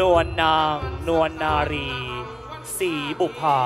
นวลนาง นวลนารี สีบุภา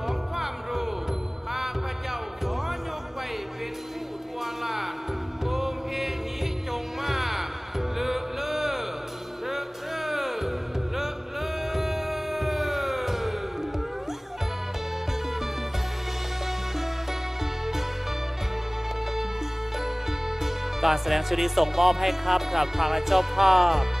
การแสดงชุดนี้ส่งมอบให้ครับกับทางเจ้าภาพ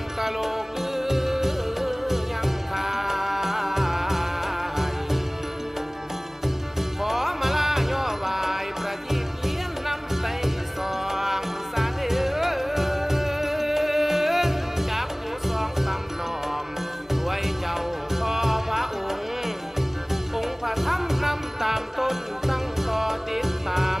นตั้งต่อติดตาม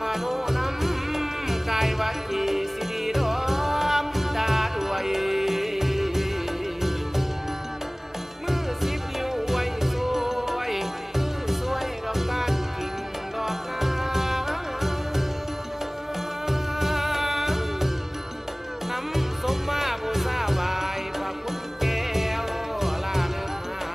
มาโนน้ำกายวัดี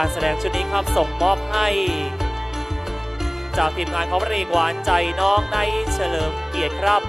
การแสดงชุดนี้ครับส่งมอบให้ จากทีมงานของพระเอกหวานใจน้องในเฉลิมเกียรติครับ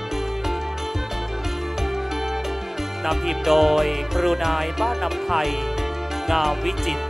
นำทีมโดยครูนายบ้านนำไทย งามวิจิตร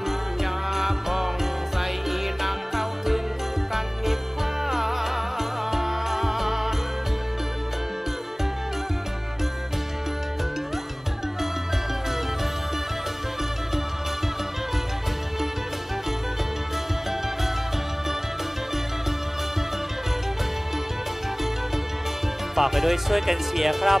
ฝากไปด้วยช่วยกันเชียร์ครับ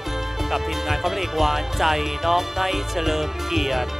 กับทีมงานคองพระเอกหวานใจน้องในเฉลิมเกียรติ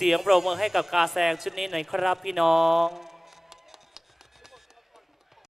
สียงปรบมือให้กับการแสดงชุดนี้หน่อยครับพี่น้อง